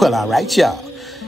Well, all right, y'all.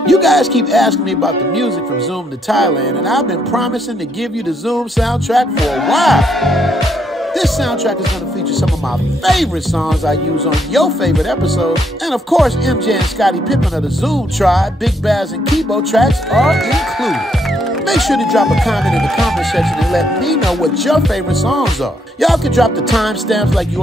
You guys keep asking me about the music from Zoom to Thailand, and I've been promising to give you the Zoom soundtrack for a while. This soundtrack is going to feature some of my favorite songs I use on your favorite episode, and of course, MJ and Scotty Pippen of the Zoom Tribe, Big Baz and Kibo tracks are included. Make sure to drop a comment in the comment section and let me know what your favorite songs are. Y'all can drop the timestamps like you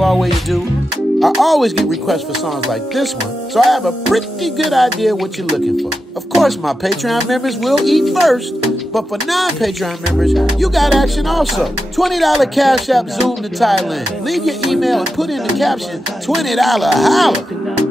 always do. I always get requests for songs like this one, so I have a pretty good idea what you're looking for. Of course, my Patreon members will eat first, but for non-Patreon members, you got action also. $20 Cash App Zoom to Thailand. Leave your email and put in the caption $20 holla.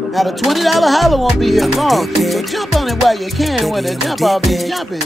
Now the $20 holla won't be here long, so jump on it while you can when the jump off is jumping.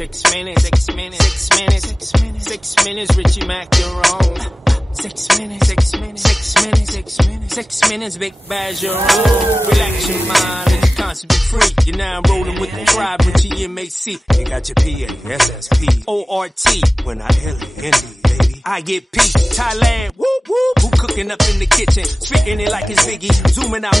Six minutes, six minutes, six minutes, six minutes, six minutes, Richie Mac, you're on. Six minutes, six minutes, six minutes, six minutes, six minutes, Big Baz, you're on. Relax your mind, let your conscience be free. You're now rolling with the tribe, Richie MAC. You got your PA, ORT, when I L N D, baby. I get peace, Thailand, whoop whoop. Who cooking up in the kitchen, spitting it like it's Biggie. Zooming out,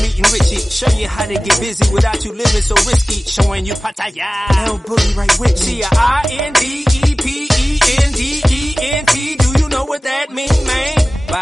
meeting Richie. Show you how to get busy without you living so risky. Showing you Pattaya. L Bully right with me. C-I-N-D-E-P-E-N-D-E-N-T. Do you know what that mean, man?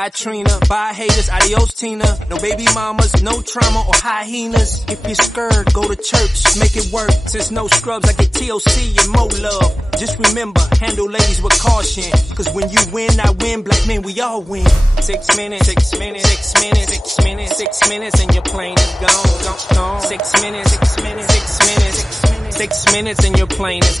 Bye Trina, bye haters, adios Tina. No baby mamas, no trauma or hyenas. If you're scared, go to church, make it work. Since no scrubs, I get TOC and more love. Just remember, handle ladies with caution. Cause when you win, I win, black men, we all win. Six minutes, six minutes, six minutes, six minutes, six minutes, and your plane is gone, gone, gone. Six minutes, six minutes, six minutes, six minutes, six minutes, and your plane is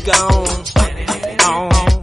gone. On, on, on.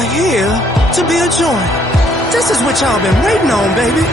Are here to be a joint. This is what y'all been waiting on, baby.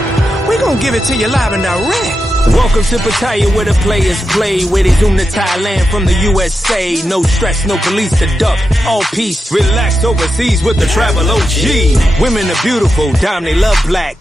We gonna give it to you live and direct. Welcome to Pattaya where the players play, where they zoom to Thailand from the USA. No stress, no police to duck, all peace. Relax overseas with the travel OG. Women are beautiful, dime they love black.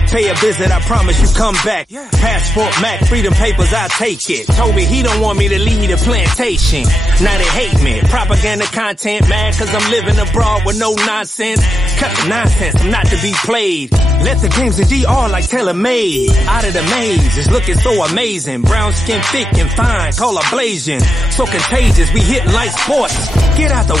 Pay a visit, I promise you come back. Passport, Mac, freedom papers, I take it. Toby, he don't want me to lead the plantation. Now they hate me. Propaganda content, mad cause I'm living abroad with no nonsense. Cut the nonsense, I'm not to be played. Let the games of DR like Taylor made. Out of the maze, it's looking so amazing. Brown skin thick and fine, call her blazing. So contagious, we hitting like sports. Get out the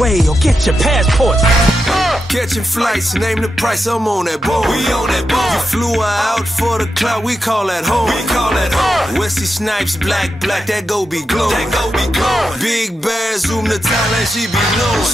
way or get your passports. Catching flights, name the price, I'm on that boat. We on that boat. You flew her out for the clout, we call that home. We call that home. Wesley Snipes, black, black, that go be glowing. That go be glowing. Big Bear, zoom to Thailand, she be blowing.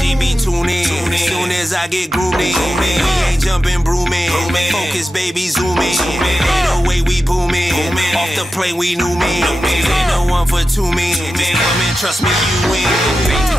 She be tuning, in. soon as I get groomed in. We ain't jumping, brooming. Focus, baby, zooming. Ain't no way we booming. Off the plane, we knew me. Ain't no one for two men. Just come and trust me, you win.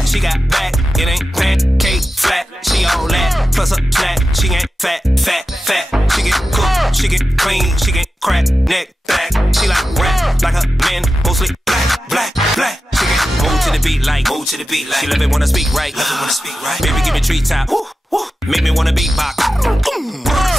She got back, it ain't pancake flat. She all that, plus a flat. She ain't fat, fat, fat. She get cooked, she get clean, she get crack, neck back. She like rap, like a man, mostly black, black, black. She get move to the beat like, move to the beat like. She love it wanna speak right, love it wanna speak right. Baby, give me treetop, woo, woo. Make me wanna beatbox.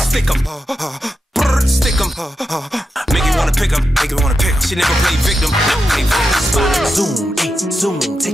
Stick 'em, stick 'em. Make you wanna pick 'em, make you wanna pick. She never play victim, never play victim. Zoom,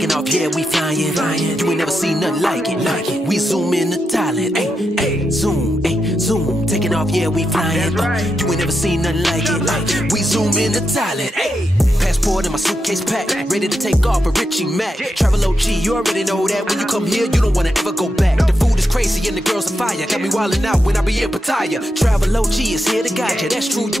taking off, yeah, we flying, flying. You ain't never seen nothing like it, like it. We zoom in to Thailand, ayy, ayy, zoom, ayy, zoom, taking off, yeah, we flying. Uh, you ain't never seen nothing like it, like it. We zoom in to Thailand, ayy. Passport in my suitcase packed, ready to take off with Richie Mac. Travel OG, you already know that. When you come here, you don't wanna ever go back. The food is crazy and the girls are fire. Got me wildin' out when I be in Pattaya. Travel OG is here to guide ya. That's true, you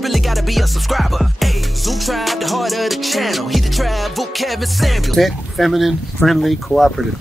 really gotta be a subscriber. Ayy, Zoom Tribe, the heart of the channel. He the travel Kevin Samuel. Fit, feminine, friendly, cooperative.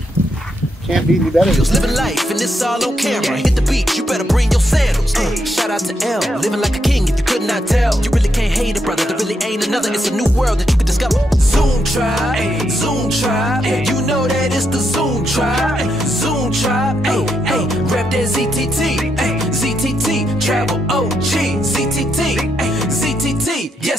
Can't be any better. Just living life and it's all on camera. Hit the beach, you better bring your sandals. Uh, shout out to L, living like a king if you could not tell. You really can't hate a brother, there really ain't another. It's a new world that you can discover. Zoom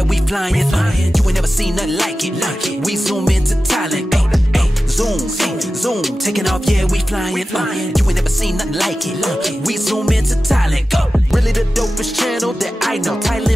yeah, we flying. flying. You ain't never seen nothing like it, like it. We zoom into Thailand, hey, hey, zoom, hey, zoom, taking off, yeah, we flying. flying. You ain't never seen nothing like it, like it. We zoom into Thailand, go. Really the dopest channel that I know. Thailand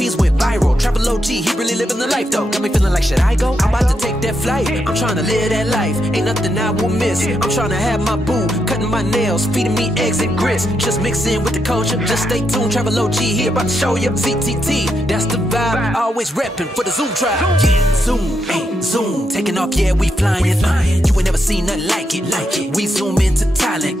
like, should I go? I'm about to take that flight. I'm trying to live that life. Ain't nothing I will miss. I'm trying to have my boo, cutting my nails, feeding me eggs and grits. Just mix in with the culture. Just stay tuned. Travel OG here, about to show you. ZTT, that's the vibe. Always repping for the Zoom tribe. Yeah, Zoom, hey, Zoom. Taking off, yeah, we flying. You ain't never seen nothing like it, like it. We zoom into Thailand,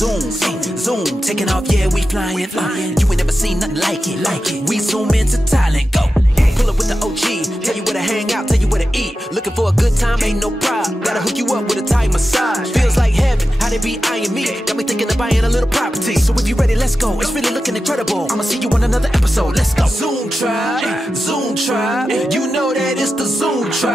Zoom, Zoom. Taking off, yeah, we flying. Uh, you ain't never seen nothing like it, like it. We zoom into Thailand, go. Pull up with the OG, tell you where to hang out, tell you where to eat. Looking for a good time, ain't no problem. Gotta hook you up with a Thai massage. Feels like heaven, how they be eyeing me. Got me thinking of buying a little property. So if you ready, let's go. It's really looking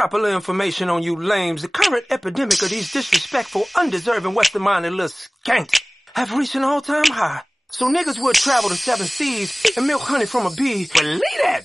drop a little information on you lames. The current epidemic of these disrespectful, undeserving, Western-minded little skanks have reached an all-time high. So niggas would travel the seven seas and milk honey from a bee. Believe that!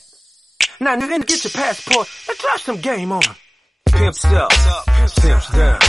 Now nigga, get your passport and drop some game on. Pimps up, pimps down.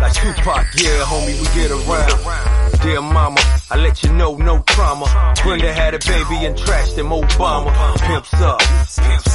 Like Tupac, yeah, homie, we get around. Dear mama, I let you know, no trauma. Brenda had a baby and trashed him, Obama. Pimps up,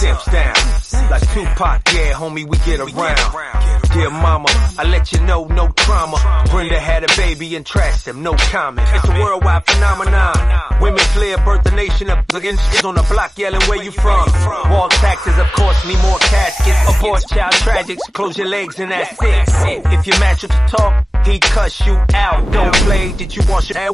pimps down. Like Tupac, yeah, homie, we get around. Dear mama, I let you know, no trauma. Brenda had a baby and trashed him, no comment. It's a worldwide phenomenon. Women clear, birth the nation up against on the block yelling where you from. Wall taxes, of course, need more caskets. Abort child tragics, close your legs and that's it. If you match up to talk, he cuss you out. Don't play, did you want your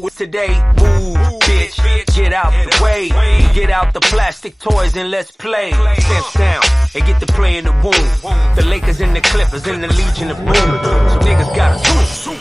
with today? Move, bitch, get out the way. Get out the plastic toys and let's play. Steps down and get the play in the womb. The Lakers and the Clippers and the Legion of Boom. So niggas gotta zoom.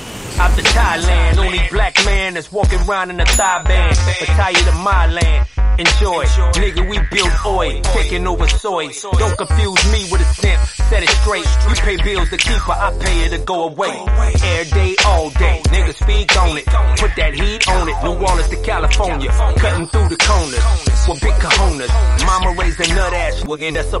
Out to Thailand, only black man that's walking around in a thigh band. Retire to my land. Enjoy, nigga, we build oil, taking over soy. Don't confuse me with a simp, set it straight. You pay bills to keep her, I pay her to go away. Air day, all day, nigga speak on it. Put that heat on it, New Orleans to California. Cutting through the corners, with big cojones. Mama raised a nut ass, and that's a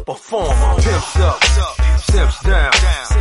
performer. Pimps up, simps down.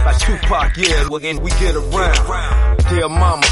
Like Tupac, yeah, we get around. Dear mama,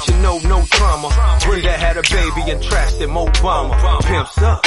let you know no trauma. Brenda had a baby and trashed him, Obama. Pimps up,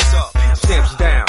simps down.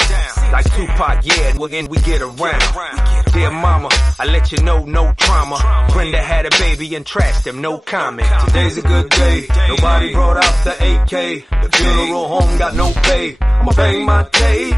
Like Tupac, yeah, and we get around. Dear mama, I let you know no trauma. Brenda had a baby and trashed him, no comment. Today's a good day. Nobody brought out the AK. The funeral home got no pay. I'ma bang my tape.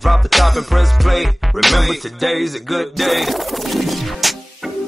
Drop the top and press play. Remember today's a good day.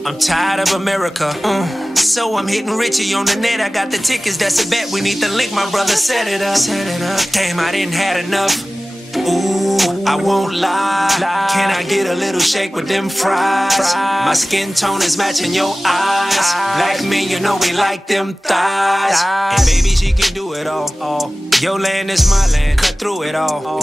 I'm tired of America. uh. So I'm hitting Richie on the net. I got the tickets, that's a bet. We need the link, my brother set it up. Set it up. Damn, I didn't had enough. Ooh, I won't lie. Can I get a little shake with them fries? My skin tone is matching your eyes. Like me, you know we like them thighs. And baby, she can do it all. Your land is my land, cut through it all.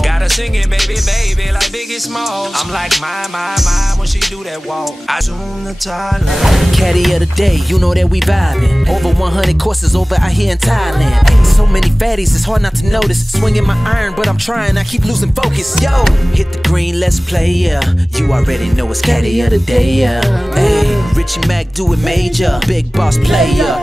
Gotta sing it, baby, baby, like Biggie Smalls. I'm like my, my, my when she do that walk. I zoom the Thailand. Caddy of the day, you know that we vibing. Over 100 courses over out here in Thailand. So many fatties, it's hard not to notice. Swinging my iron, but I'm trying, I keep losing focus. Yo, hit the green, let's play, yeah. You already know it's Caddy of the day, yeah. Hey, Richie Mac, do it major. Big boss player,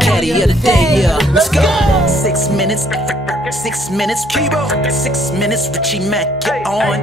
Caddy of the day, yeah. Let's go. Six minutes, six minutes, keep on. Six minutes, Richie Mac, get on.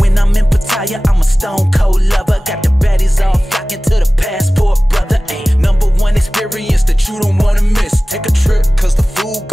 When I'm in Pattaya, I'm a stone cold lover. Got the baddies all flocking to the passport, brother. Ay, number one experience that you don't wanna miss. Take a trip, cause the food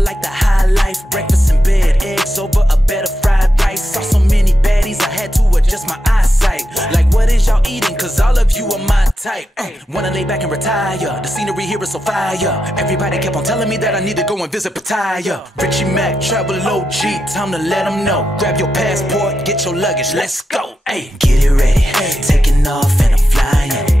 eating? Cause all of you are my type. Uh, wanna lay back and retire. The scenery here is so fire. Everybody kept on telling me that I need to go and visit Pattaya. Richie Mac, travel OG, time to let them know. Grab your passport, get your luggage, let's go. Hey, get it ready. Taking off and I'm flying.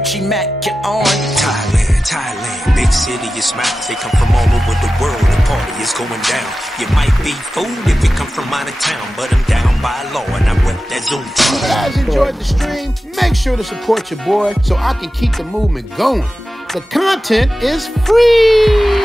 Richie Mac, you're on. Thailand, Thailand, big city of smiles. They come from all over the world. The party is going down. You might be fooled if you come from out of town, but I'm down by law and I rep that Zoom If you guys enjoyed the stream, make sure to support your boy so I can keep the movement going. The content is free.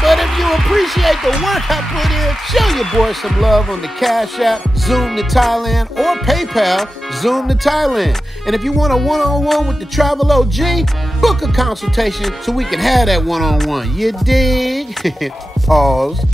But if you appreciate the work I put in, show your boy some love on the Cash App, Zoom to Thailand, or PayPal, Zoom to Thailand. And if you want a one-on-one with the Travel OG, book a consultation so we can have that one-on-one. You dig? Pause.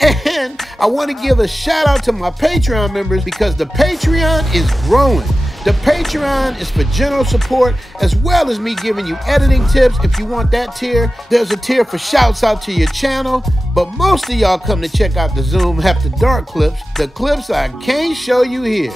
And I want to give a shout out to my Patreon members because the Patreon is growing. The Patreon is for general support as well as me giving you editing tips. If you want that tier, there's a tier for shouts out to your channel. But most of y'all come to check out the Zoom After Dark clips, the clips I can't show you here.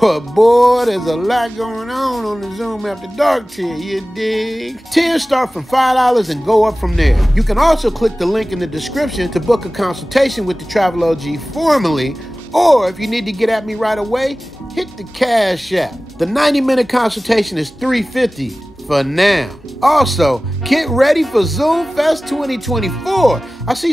But boy, there's a lot going on on the Zoom After Dark tier, you dig? Tiers start from $5 and go up from there. You can also click the link in the description to book a consultation with the Travel OG formally, or if you need to get at me right away, hit the Cash App. The 90 minute consultation is $350 for now. Also, get ready for Zoom Fest 2024. I see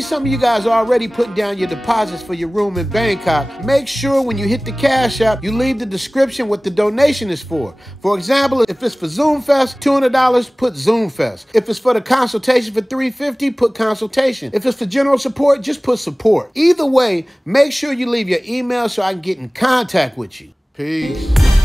some of you guys already putting down your deposits for your room in Bangkok. Make sure when you hit the Cash App, you leave the description what the donation is for. For example, if it's for Zoom Fest, $200, put Zoom Fest. If it's for the consultation for 350, put consultation. If it's for general support, just put support. Either way, make sure you leave your email so I can get in contact with you. Peace.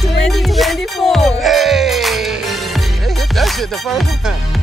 2024. Hey, they hit that shit the first time.